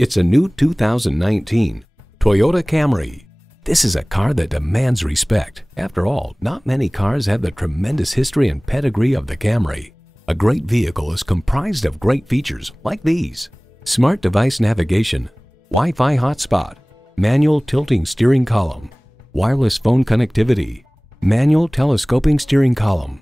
It's a new 2019 Toyota Camry. This is a car that demands respect. After all, not many cars have the tremendous history and pedigree of the Camry. A great vehicle is comprised of great features like these. Smart device navigation, Wi-Fi hotspot, manual tilting steering column, wireless phone connectivity, manual telescoping steering column,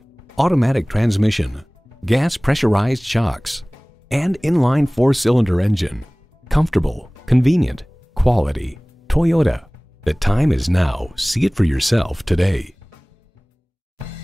automatic transmission, gas pressurized shocks, and inline four-cylinder engine. Comfortable, convenient, quality. Toyota. The time is now. See it for yourself today.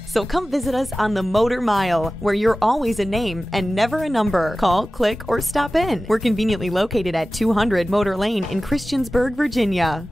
So come visit us on the Motor Mile, where you're always a name and never a number. Call, click, or stop in. We're conveniently located at 200 Motor Lane in Christiansburg, Virginia.